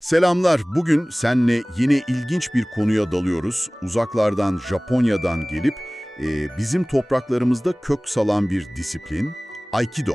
Selamlar. Bugün senle yine ilginç bir konuya dalıyoruz. Uzaklardan, Japonya'dan gelip e, bizim topraklarımızda kök salan bir disiplin, Aikido.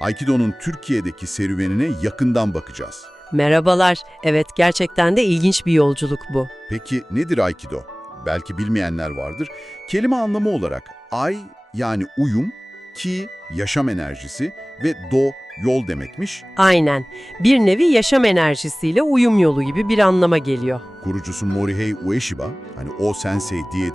Aikido'nun Türkiye'deki serüvenine yakından bakacağız. Merhabalar. Evet gerçekten de ilginç bir yolculuk bu. Peki nedir Aikido? Belki bilmeyenler vardır. Kelime anlamı olarak Ai yani uyum, Ki yaşam enerjisi ve Do yol demekmiş. Aynen. Bir nevi yaşam enerjisiyle uyum yolu gibi bir anlama geliyor. Kurucusu Morihei Ueshiba, hani o sensei diye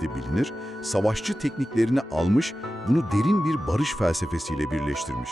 de bilinir, savaşçı tekniklerini almış, bunu derin bir barış felsefesiyle birleştirmiş.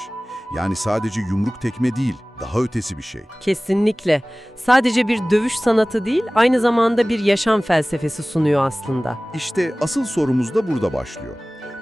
Yani sadece yumruk tekme değil, daha ötesi bir şey. Kesinlikle. Sadece bir dövüş sanatı değil, aynı zamanda bir yaşam felsefesi sunuyor aslında. İşte asıl sorumuz da burada başlıyor.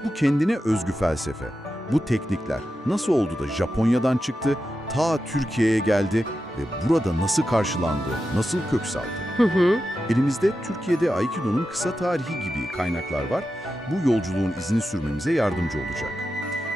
Bu kendine özgü felsefe, bu teknikler nasıl oldu da Japonya'dan çıktı, ta Türkiye'ye geldi ve burada nasıl karşılandı, nasıl kök saldı? Hı hı. Elimizde Türkiye'de Aikido'nun kısa tarihi gibi kaynaklar var. Bu yolculuğun izini sürmemize yardımcı olacak.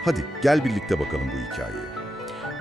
Hadi gel birlikte bakalım bu hikayeye.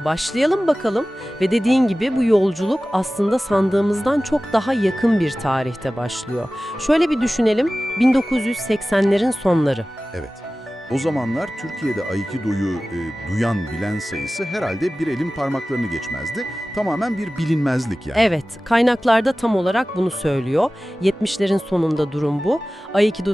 Başlayalım bakalım ve dediğin gibi bu yolculuk aslında sandığımızdan çok daha yakın bir tarihte başlıyor. Şöyle bir düşünelim, 1980'lerin sonları. Evet, o zamanlar Türkiye'de Aikido'yu e, duyan, bilen sayısı herhalde bir elin parmaklarını geçmezdi. Tamamen bir bilinmezlik yani. Evet, kaynaklarda tam olarak bunu söylüyor. 70'lerin sonunda durum bu. Aikido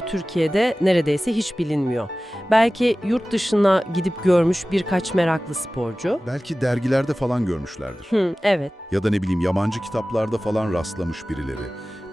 Türkiye'de neredeyse hiç bilinmiyor. Belki yurt dışına gidip görmüş birkaç meraklı sporcu. Belki dergilerde falan görmüşlerdir. Hı, evet. Ya da ne bileyim yabancı kitaplarda falan rastlamış birileri.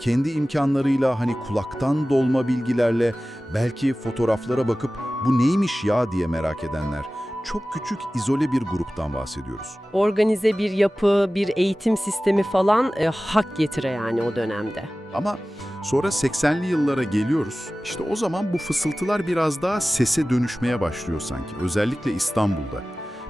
Kendi imkanlarıyla hani kulaktan dolma bilgilerle belki fotoğraflara bakıp bu neymiş ya diye merak edenler. Çok küçük izole bir gruptan bahsediyoruz. Organize bir yapı, bir eğitim sistemi falan e, hak getire yani o dönemde. Ama sonra 80'li yıllara geliyoruz. İşte o zaman bu fısıltılar biraz daha sese dönüşmeye başlıyor sanki. Özellikle İstanbul'da.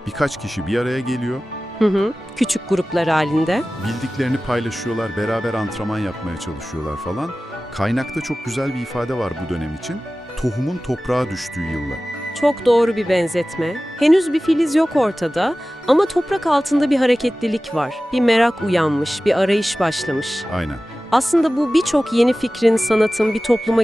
Birkaç kişi bir araya geliyor, Hı hı. Küçük gruplar halinde. bildiklerini paylaşıyorlar, beraber antrenman yapmaya çalışıyorlar falan. Kaynakta çok güzel bir ifade var bu dönem için. Tohumun toprağa düştüğü yıllar. Çok doğru bir benzetme. Henüz bir filiz yok ortada ama toprak altında bir hareketlilik var. Bir merak uyanmış, bir arayış başlamış. Aynen. Aslında bu birçok yeni fikrin, sanatın bir topluma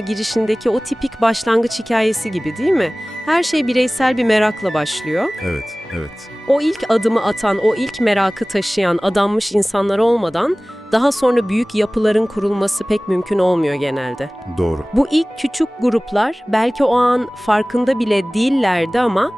girişindeki o tipik başlangıç hikayesi gibi değil mi? Her şey bireysel bir merakla başlıyor. Evet, evet. O ilk adımı atan, o ilk merakı taşıyan, adanmış insanlar olmadan daha sonra büyük yapıların kurulması pek mümkün olmuyor genelde. Doğru. Bu ilk küçük gruplar belki o an farkında bile değillerdi ama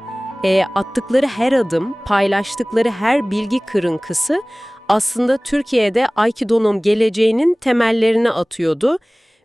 e, attıkları her adım, paylaştıkları her bilgi kırıntısı aslında Türkiye'de Aikido'nun geleceğinin temellerini atıyordu.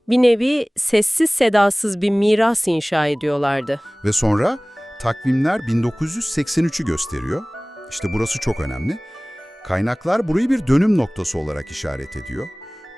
Bir nevi sessiz sedasız bir miras inşa ediyorlardı. Ve sonra takvimler 1983'ü gösteriyor. İşte burası çok önemli. Kaynaklar burayı bir dönüm noktası olarak işaret ediyor.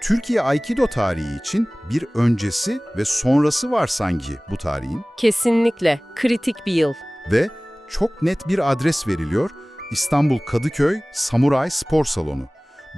Türkiye Aikido tarihi için bir öncesi ve sonrası var sanki bu tarihin. Kesinlikle kritik bir yıl. Ve çok net bir adres veriliyor. İstanbul Kadıköy Samuray Spor Salonu.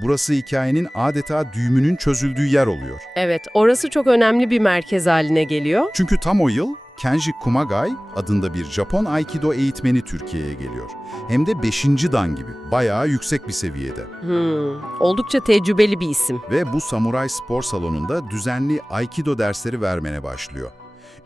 Burası hikayenin adeta düğümünün çözüldüğü yer oluyor. Evet, orası çok önemli bir merkez haline geliyor. Çünkü tam o yıl Kenji Kumagai adında bir Japon Aikido eğitmeni Türkiye'ye geliyor. Hem de 5. dan gibi, bayağı yüksek bir seviyede. Hmm, oldukça tecrübeli bir isim. Ve bu Samuray Spor Salonu'nda düzenli Aikido dersleri vermene başlıyor.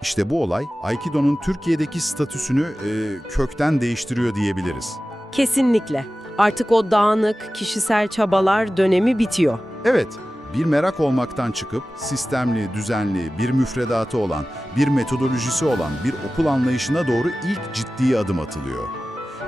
İşte bu olay Aikido'nun Türkiye'deki statüsünü e, kökten değiştiriyor diyebiliriz. Kesinlikle. Artık o dağınık, kişisel çabalar dönemi bitiyor. Evet, bir merak olmaktan çıkıp sistemli, düzenli, bir müfredatı olan, bir metodolojisi olan bir okul anlayışına doğru ilk ciddi adım atılıyor.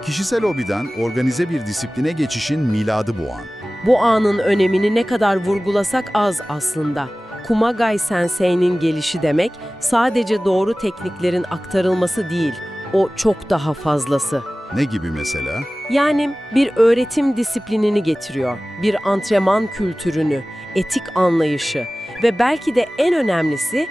Kişisel hobiden organize bir disipline geçişin miladı bu an. Bu anın önemini ne kadar vurgulasak az aslında. Kumagai Sensei'nin gelişi demek sadece doğru tekniklerin aktarılması değil, o çok daha fazlası. Ne gibi mesela? Yani bir öğretim disiplinini getiriyor, bir antrenman kültürünü, etik anlayışı ve belki de en önemlisi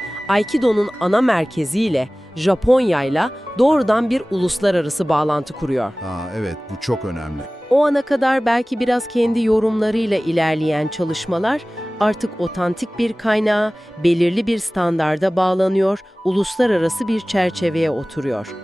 Aikido'nun ana merkeziyle Japonya'yla doğrudan bir uluslararası bağlantı kuruyor. Aa, evet, bu çok önemli. O ana kadar belki biraz kendi yorumlarıyla ilerleyen çalışmalar artık otantik bir kaynağa, belirli bir standarda bağlanıyor, uluslararası bir çerçeveye oturuyor.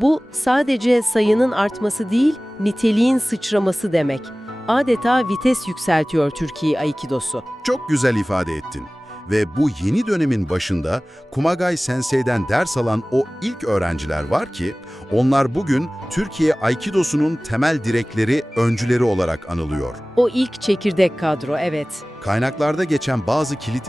Bu sadece sayının artması değil, niteliğin sıçraması demek. adeta vites yükseltiyor Türkiye Aikidosu. Çok güzel ifade ettin. Ve bu yeni dönemin başında Kumagai Sensei'den ders alan o ilk öğrenciler var ki, onlar bugün Türkiye Aikidosu'nun temel direkleri, öncüleri olarak anılıyor. O ilk çekirdek kadro, evet. Kaynaklarda geçen bazı kilit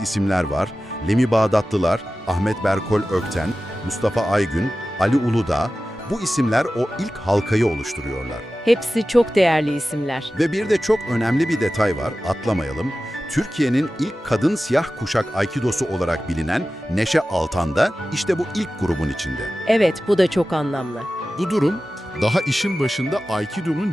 isimler var. Lemi Bağdatlılar, Ahmet Berkol Ökten, Mustafa Aygün, Ali Uludağ. Bu isimler o ilk halkayı oluşturuyorlar. Hepsi çok değerli isimler. Ve bir de çok önemli bir detay var, atlamayalım. Türkiye'nin ilk kadın siyah kuşak aikidosu olarak bilinen Neşe Altan da işte bu ilk grubun içinde. Evet, bu da çok anlamlı. Bu durum daha işin başında Aikido'nun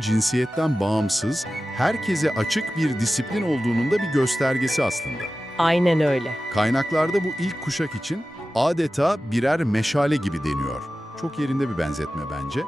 cinsiyetten bağımsız, herkese açık bir disiplin olduğunun da bir göstergesi aslında. Aynen öyle. Kaynaklarda bu ilk kuşak için adeta birer meşale gibi deniyor. Çok yerinde bir benzetme bence.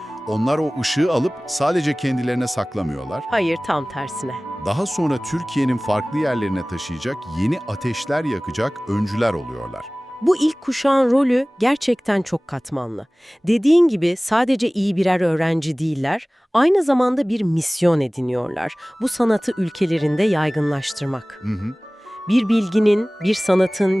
Onlar o ışığı alıp sadece kendilerine saklamıyorlar. Hayır, tam tersine. Daha sonra Türkiye'nin farklı yerlerine taşıyacak, yeni ateşler yakacak öncüler oluyorlar. Bu ilk kuşağın rolü gerçekten çok katmanlı. Dediğin gibi sadece iyi birer öğrenci değiller, aynı zamanda bir misyon ediniyorlar. Bu sanatı ülkelerinde yaygınlaştırmak. Hı hı. Bir bilginin, bir sanatın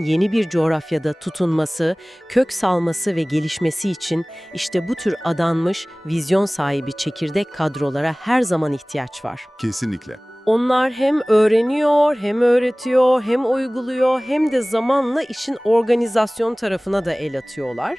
yeni bir coğrafyada tutunması, kök salması ve gelişmesi için işte bu tür adanmış, vizyon sahibi çekirdek kadrolara her zaman ihtiyaç var. Kesinlikle. Onlar hem öğreniyor, hem öğretiyor, hem uyguluyor, hem de zamanla işin organizasyon tarafına da el atıyorlar.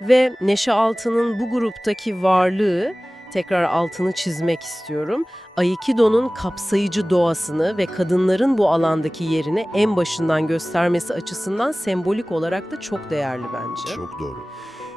Ve Neşe Altı'nın bu gruptaki varlığı, tekrar altını çizmek istiyorum, Aikido'nun kapsayıcı doğasını ve kadınların bu alandaki yerini en başından göstermesi açısından sembolik olarak da çok değerli bence. Çok doğru.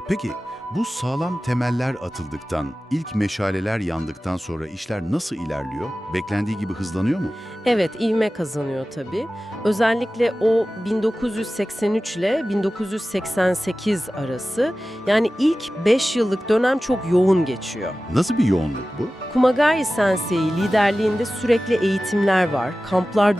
Peki bu sağlam temeller atıldıktan, ilk meşaleler yandıktan sonra işler nasıl ilerliyor? Beklendiği gibi hızlanıyor mu? Evet, ivme kazanıyor tabii. Özellikle o 1983 ile 1988 arası yani ilk 5 yıllık dönem çok yoğun geçiyor. Nasıl bir yoğunluk bu? Kumagai Sensei liderliğinde sürekli eğitimler var, kamplar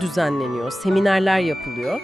düzenleniyor, seminerler yapılıyor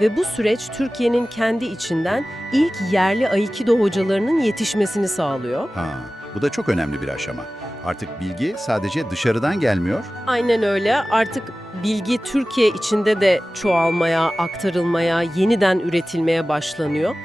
ve bu süreç Türkiye'nin kendi içinden ilk yerli Aikido hocalarının yetişmesini sağlıyor. Ha, bu da çok önemli bir aşama. Artık bilgi sadece dışarıdan gelmiyor, Aynen öyle. Artık bilgi Türkiye içinde de çoğalmaya, aktarılmaya, yeniden üretilmeye başlanıyor.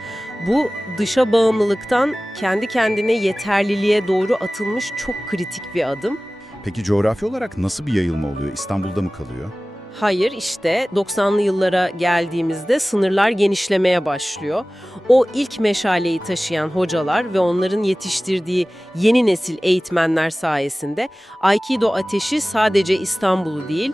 Bu dışa bağımlılıktan kendi kendine yeterliliğe doğru atılmış çok kritik bir adım. Peki coğrafi olarak nasıl bir yayılma oluyor? İstanbul'da mı kalıyor? Hayır işte 90'lı yıllara geldiğimizde sınırlar genişlemeye başlıyor. O ilk meşaleyi taşıyan hocalar ve onların yetiştirdiği yeni nesil eğitmenler sayesinde Aikido ateşi sadece İstanbul'u değil,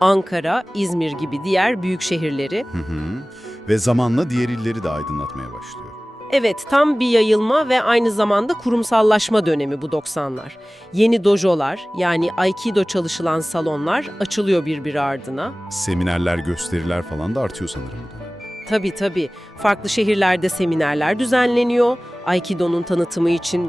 Ankara, İzmir gibi diğer büyük şehirleri. Hı hı. Ve zamanla diğer illeri de aydınlatmaya başlıyor. Evet, tam bir yayılma ve aynı zamanda kurumsallaşma dönemi bu 90'lar. Yeni dojolar yani Aikido çalışılan salonlar açılıyor birbiri ardına. Seminerler, gösteriler falan da artıyor sanırım bu dönemde. Tabii tabii. Farklı şehirlerde seminerler düzenleniyor, Aikido'nun tanıtımı için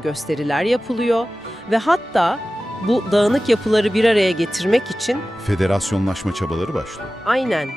gösteriler yapılıyor ve hatta bu dağınık yapıları bir araya getirmek için Federasyonlaşma çabaları başlıyor. aynen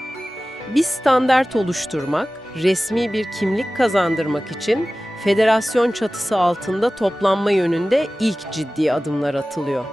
bir standart oluşturmak, resmi bir kimlik kazandırmak için federasyon çatısı altında toplanma yönünde ilk ciddi adımlar atılıyor.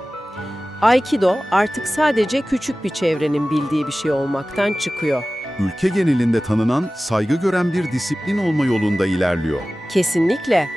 Aikido artık sadece küçük bir çevrenin bildiği bir şey olmaktan çıkıyor. Ülke genelinde tanınan, saygı gören bir disiplin olma yolunda ilerliyor. Kesinlikle.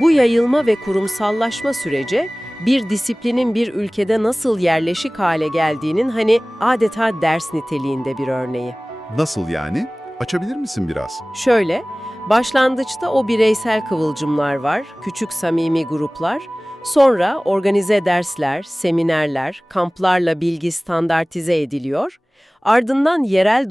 Bu yayılma ve kurumsallaşma süreci bir disiplinin bir ülkede nasıl yerleşik hale geldiğinin hani adeta ders niteliğinde bir örneği. Nasıl yani? Açabilir misin biraz? Şöyle, başlangıçta o bireysel kıvılcımlar var, küçük samimi gruplar. Sonra organize dersler, seminerler, kamplarla bilgi standartize ediliyor. Ardından yerel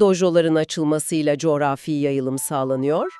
dojoların açılmasıyla coğrafi yayılım sağlanıyor.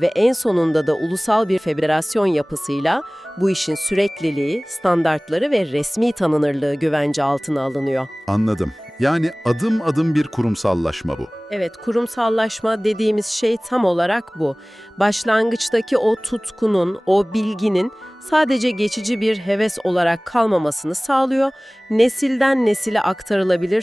Ve en sonunda da ulusal bir federasyon yapısıyla bu işin sürekliliği, standartları ve resmi tanınırlığı güvence altına alınıyor. Anladım. Yani adım adım bir kurumsallaşma bu. Evet, kurumsallaşma dediğimiz şey tam olarak bu. Başlangıçtaki o tutkunun, o bilginin sadece geçici bir heves olarak kalmamasını sağlıyor, nesilden nesile aktarılabilir,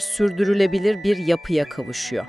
sürdürülebilir bir yapıya kavuşuyor.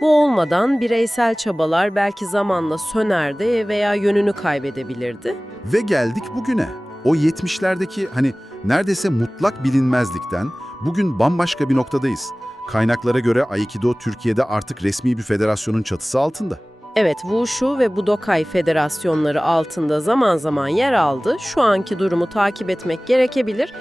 Bu olmadan bireysel çabalar belki zamanla sönerdi veya yönünü kaybedebilirdi. Ve geldik bugüne. O 70'lerdeki hani neredeyse mutlak bilinmezlikten bugün bambaşka bir noktadayız. Kaynaklara göre Aikido Türkiye'de artık resmi bir federasyonun çatısı altında. Evet, Wushu ve Budokai federasyonları altında zaman zaman yer aldı. Şu anki durumu takip etmek gerekebilir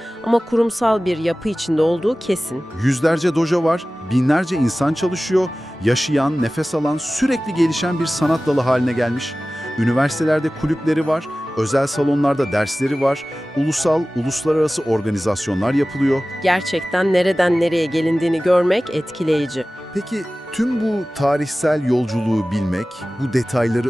ama kurumsal bir yapı içinde olduğu kesin. Yüzlerce dojo var, binlerce insan çalışıyor, yaşayan, nefes alan, sürekli gelişen bir sanat dalı haline gelmiş. Üniversitelerde kulüpleri var, özel salonlarda dersleri var, ulusal, uluslararası organizasyonlar yapılıyor. Gerçekten nereden nereye gelindiğini görmek etkileyici. Peki tüm bu tarihsel yolculuğu bilmek, bu detayları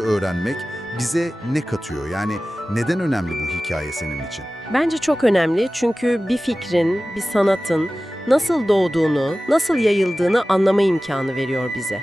öğrenmek bize ne katıyor? Yani neden önemli bu hikaye senin için? Bence çok önemli çünkü bir fikrin, bir sanatın nasıl doğduğunu, nasıl yayıldığını anlama imkanı veriyor bize.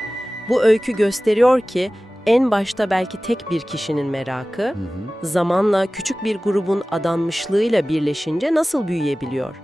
Bu öykü gösteriyor ki en başta belki tek bir kişinin merakı, zamanla küçük bir grubun adanmışlığıyla birleşince nasıl büyüyebiliyor?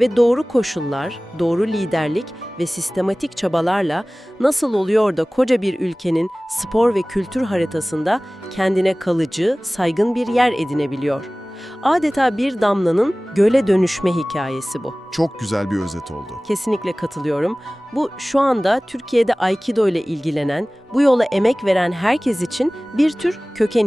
Ve doğru koşullar, doğru liderlik ve sistematik çabalarla nasıl oluyor da koca bir ülkenin spor ve kültür haritasında kendine kalıcı, saygın bir yer edinebiliyor? Adeta bir damlanın göle dönüşme hikayesi bu. Çok güzel bir özet oldu. Kesinlikle katılıyorum. Bu şu anda Türkiye'de Aikido ile ilgilenen, bu yola emek veren herkes için bir tür köken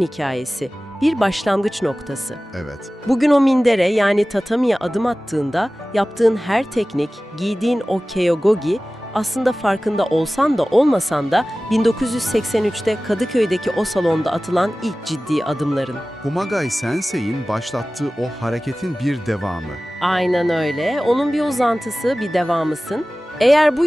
hikayesi, bir başlangıç noktası. Evet. Bugün o mindere yani tatamiye adım attığında yaptığın her teknik, giydiğin o keogogi aslında farkında olsan da olmasan da 1983'te Kadıköy'deki o salonda atılan ilk ciddi adımların. Kumagai Sensei'in başlattığı o hareketin bir devamı. Aynen öyle. Onun bir uzantısı, bir devamısın. Eğer bu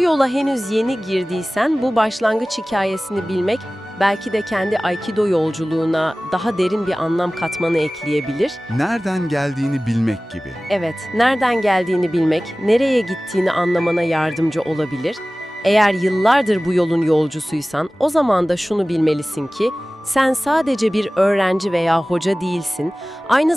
yola henüz yeni girdiysen bu başlangıç hikayesini bilmek belki de kendi Aikido yolculuğuna daha derin bir anlam katmanı ekleyebilir. Nereden geldiğini bilmek gibi. Evet, nereden geldiğini bilmek, nereye gittiğini anlamana yardımcı olabilir. Eğer yıllardır bu yolun yolcusuysan, o zaman da şunu bilmelisin ki, sen sadece bir öğrenci veya hoca değilsin, aynı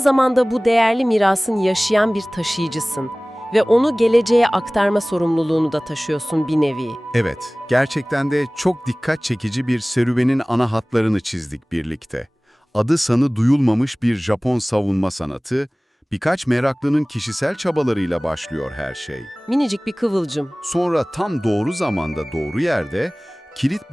zamanda bu değerli mirasın yaşayan bir taşıyıcısın ve onu geleceğe aktarma sorumluluğunu da taşıyorsun bir nevi. Evet, gerçekten de çok dikkat çekici bir serüvenin ana hatlarını çizdik birlikte. Adı sanı duyulmamış bir Japon savunma sanatı, birkaç meraklının kişisel çabalarıyla başlıyor her şey. Minicik bir kıvılcım. Sonra tam doğru zamanda doğru yerde kilit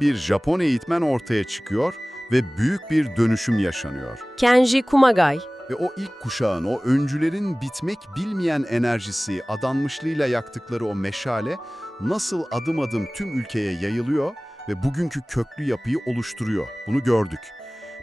bir Japon eğitmen ortaya çıkıyor ve büyük bir dönüşüm yaşanıyor. Kenji Kumagai, Ve o ilk kuşağın, o öncülerin bitmek bilmeyen enerjisi, adanmışlığıyla yaktıkları o meşale nasıl adım adım tüm ülkeye yayılıyor ve bugünkü köklü yapıyı oluşturuyor. Bunu gördük.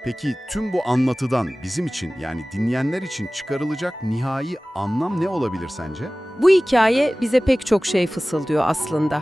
Peki tüm bu anlatıdan bizim için yani dinleyenler için çıkarılacak nihai anlam ne olabilir sence? Bu hikaye bize pek çok şey fısıldıyor aslında.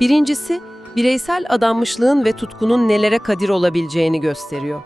Birincisi, bireysel adanmışlığın ve tutkunun nelere kadir olabileceğini gösteriyor.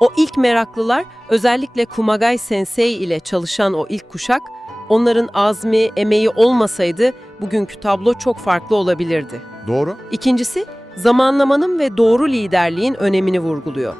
O ilk meraklılar, özellikle Kumagai Sensei ile çalışan o ilk kuşak, onların azmi, emeği olmasaydı bugünkü tablo çok farklı olabilirdi. Doğru. İkincisi, zamanlamanın ve doğru liderliğin önemini vurguluyor.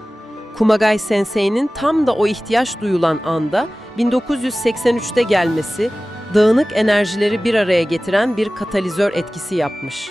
Kumagai Sensei'nin tam da o ihtiyaç duyulan anda 1983'te gelmesi, dağınık enerjileri bir araya getiren bir katalizör etkisi yapmış.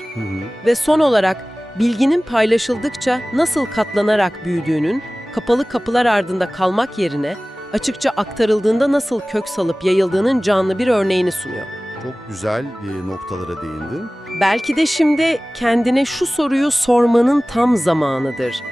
Ve son olarak bilginin paylaşıldıkça nasıl katlanarak büyüdüğünün, kapalı kapılar ardında kalmak yerine açıkça aktarıldığında nasıl kök salıp yayıldığının canlı bir örneğini sunuyor. Çok güzel noktalara değindin. Belki de şimdi kendine şu soruyu sormanın tam zamanıdır.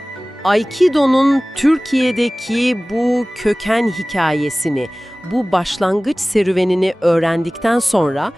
Aikido'nun Türkiye'deki bu köken hikayesini, bu başlangıç serüvenini öğrendikten sonra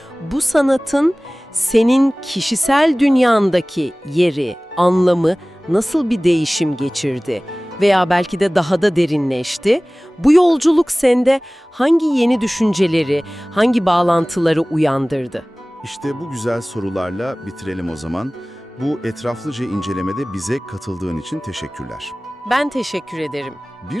bu sanatın senin kişisel dünyandaki yeri, anlamı nasıl bir değişim geçirdi veya belki de daha da derinleşti? Bu yolculuk sende hangi yeni düşünceleri, hangi bağlantıları uyandırdı? İşte bu güzel sorularla bitirelim o zaman. Bu etraflıca incelemede bize katıldığın için teşekkürler. Ben teşekkür ederim. Bir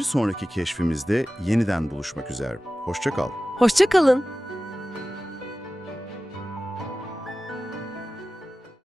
sonraki keşfimizde yeniden buluşmak üzere. Hoşça kal. Hoşça kalın.